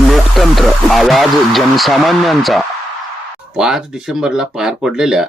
लोकतंत्र आवाज जनसामान्यांचा. पाच डिसेंबरला पार पडलेल्या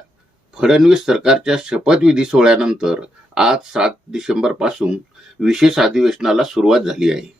फडणवीस सरकारच्या शपथविधी सोहळ्यानंतर आज सात डिसेंबरपासून विशेष अधिवेशनाला सुरुवात झाली आहे.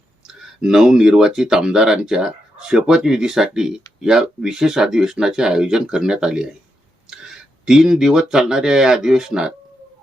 नवनिर्वाचित आमदारांच्या शपथविधीसाठी या विशेष अधिवेशनाचे आयोजन करण्यात आले आहे. तीन दिवस चालणाऱ्या या अधिवेशनात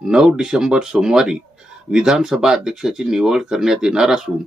नऊ डिसेंबर सोमवारी विधानसभा अध्यक्षाची निवड करण्यात येणार असून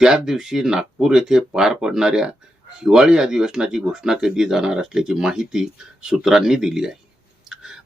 त्याच दिवशी नागपूर येथे पार पडणाऱ्या हिवाळी अधिवेशनाची घोषणा केली जाणार असल्याची माहिती सूत्रांनी दिली आहे.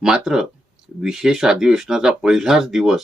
मात्र विशेष अधिवेशनाचा पहिलाच दिवस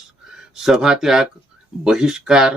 सभात्याग बहिष्कार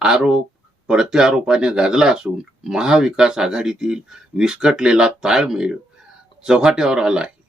आरोप प्रत्यारोपाने गाजला असून महाविकास आघाडीतील विस्कटलेला ताळमेळ चव्हाट्यावर आला आहे.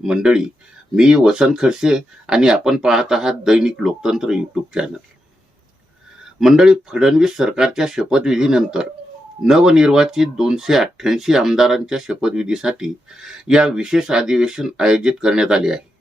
मंडळी मी वसंत खडसे आणि आपण पाहत आहात दैनिक लोकतंत्र यूट्यूब चॅनल मंडळी फडणवीस सरकारच्या शपथविधीनंतर नवनिर्वाचित दोनशे अठ्ठ्याऐंशी आमदारांच्या शपथविधीसाठी या विशेष अधिवेशन आयोजित करण्यात आले आहे.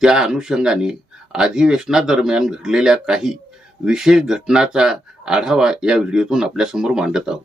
त्या अनुषंगाने अधिवेशनादरम्यान घडलेल्या काही विशेष घटनाचा आढावा या व्हिडिओतून आपल्यासमोर मांडत आहोत.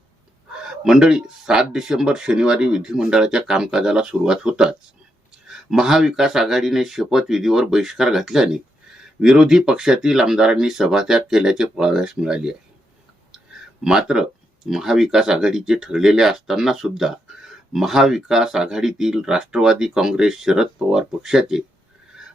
मंडळी सात डिसेंबर शनिवारी विधिमंडळाच्या कामकाजाला सुरुवात होताच महाविकास आघाडीने शपथविधीवर बहिष्कार घातल्याने विरोधी पक्षातील आमदारांनी सभात्याग केल्याचे पाहावयास मिळाले आहे. मात्र महाविकास आघाडीचे ठरलेले असताना सुद्धा महाविकास आघाडीतील राष्ट्रवादी काँग्रेस शरद पवार पक्षाचे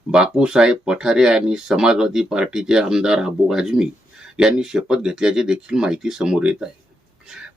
बापूसाहेब पठारे आणि समाजवादी पार्टीचे आमदार अबू आझमी यांनी शपथ घेतल्याची देखील माहिती समोर येत आहे.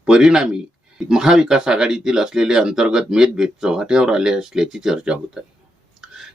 परिणामी महाविकास आघाडीतील असलेले अंतर्गत मेदभेद चव्हाट्यावर आले असल्याची चर्चा होत आहे.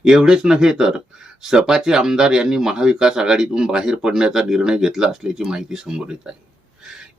एवढेच नव्हे तर सपाचे आमदार यांनी महाविकास आघाडीतून बाहेर पडण्याचा निर्णय घेतला असल्याची माहिती समोर येत आहे.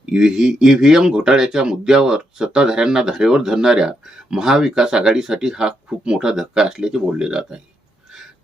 ईव्हीएम घोटाळ्याच्या मुद्द्यावर सत्ताधाऱ्यांना धारेवर धरणाऱ्या महाविकास आघाडीसाठी हा खूप मोठा धक्का असल्याचे बोलले जात आहे.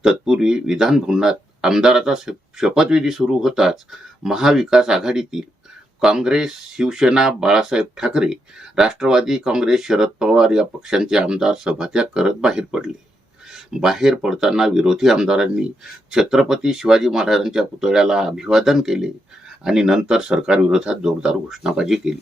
तत्पूर्वी विधान भवनात आमदाराचा शपथविधी सुरू होताच महाविकास आघाडीतील काँग्रेस शिवसेना बाळासाहेब ठाकरे राष्ट्रवादी काँग्रेस शरद पवार या पक्षांचे आमदार सभात्याग करत बाहेर पडले. बाहेर पडताना विरोधी आमदारांनी छत्रपती शिवाजी महाराजांच्या पुतळ्याला अभिवादन केले आणि नंतर सरकारविरोधात जोरदार घोषणाबाजी केली.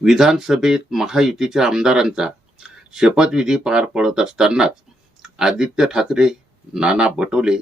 विधानसभेत महायुतीच्या आमदारांचा शपथविधी पार पडत असतानाच आदित्य ठाकरे नाना पटोले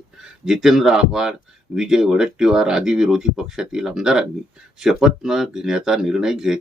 जितेंद्र आव्हाड विजय वडट्टीवार आदी विरोधी पक्षातील आमदारांनी शपथ न घेण्याचा निर्णय घेत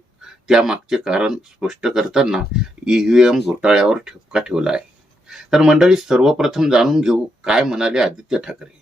त्यामागचे कारण स्पष्ट करताना ईव्हीएम घोटाळ्यावर ठपका ठेवला आहे. तर मंडळी सर्वप्रथम जाणून घेऊ काय म्हणाले आदित्य ठाकरे.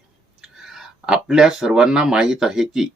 आपल्या सर्वांना माहीत आहे की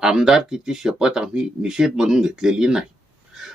आमदारकीची शपथ आम्ही निषेध म्हणून घेतलेली नाही.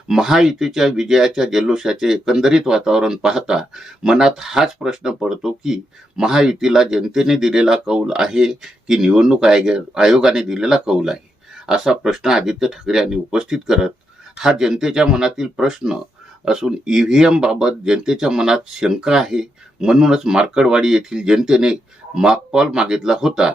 महायुतीच्या विजयाच्या जल्लोषाचे एकंदरीत वातावरण पाहता मनात हाच प्रश्न पडतो की महायुतीला जनतेने दिलेला कौल आहे की निवडणूक आयोग आयोगाने दिलेला कौल आहे? असा प्रश्न आदित्य ठाकरे यांनी उपस्थित करत हा जनतेच्या मनातील प्रश्न असून ईव्हीएम बाबत जनतेच्या मनात शंका आहे. म्हणूनच मार्कडवाडी येथील जनतेने मागपॉल मागितला होता.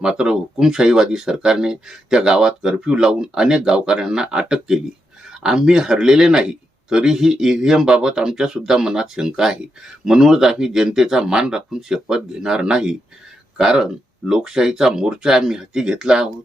मात्र हुकुमशाहीवादी सरकारने त्या गावात कर्फ्यू लावून अनेक गावकऱ्यांना अटक केली. आम्ही हरलेले नाही तरीही ईव्हीएम बाबत आमच्या सुद्धा मनात शंका आहे. म्हणूनच आम्ही जनतेचा मान राखून शपथ घेणार नाही. कारण लोकशाहीचा मोर्चा आम्ही हाती घेतला आहोत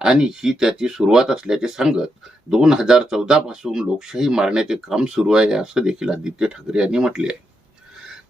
आणि ही त्याची सुरुवात असल्याचे सांगत दोन हजार चौदा पासून लोकशाही मारण्याचे काम सुरू आहे असं देखील आदित्य ठाकरे यांनी म्हटले आहे.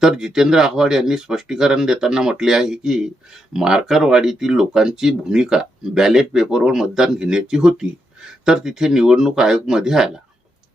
तर जितेंद्र आव्हाड यांनी स्पष्टीकरण देताना म्हटले आहे की मारकरवाडीतील लोकांची भूमिका बॅलेट पेपरवर मतदान घेण्याची होती तर तिथे निवडणूक आयोगमध्ये आला.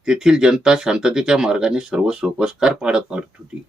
तेथील जनता शांततेच्या मार्गाने सर्व सोपस्कार पाडत पाडत होती.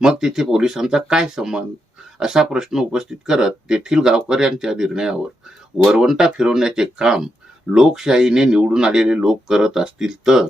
मग तिथे पोलिसांचा काय संबंध? असा प्रश्न उपस्थित करत तेथील गावकऱ्यांच्या निर्णयावर वरवंटा फिरवण्याचे काम लोकशाहीने निवडून आलेले लोक करत असतील तर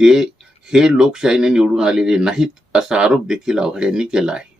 ते हे लोकशाहीने निवडून आलेले नाहीत असा आरोप देखील आव्हाड यांनी केला आहे.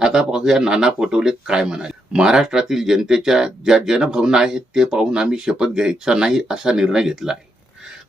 आता पाहूया नाना पटोले काय म्हणाले. महाराष्ट्रातील जनतेच्या ज्या जनभावना आहेत ते पाहून आम्ही शपथ घ्यायचा नाही असा निर्णय घेतला आहे.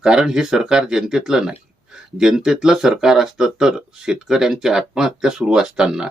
कारण हे सरकार जनतेतलं नाही. जनतेतलं सरकार असतं तर शेतकऱ्यांच्या आत्महत्या सुरू असताना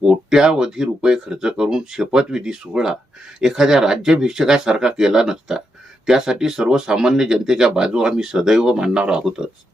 कोट्यावधी रुपये खर्च करून शपथविधी सोहळा एखाद्या राज्याभिषेकासारखा केला नसता. त्यासाठी सर्वसामान्य जनतेच्या बाजू आम्ही सदैव मानणार आहोतच.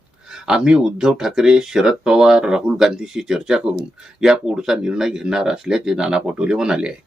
आम्ही उद्धव ठाकरे शरद पवार राहुल गांधीशी चर्चा करून या पुढचा निर्णय घेणार असल्याचे नाना पटोले म्हणाले आहे.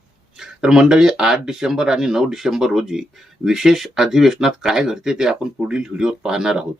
तर मंडळी आठ डिसेंबर आणि नऊ डिसेंबर रोजी विशेष अधिवेशनात काय घडते ते आपण पुढील व्हिडिओत पाहणार आहोत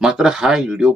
मात्र हा व्हिडिओ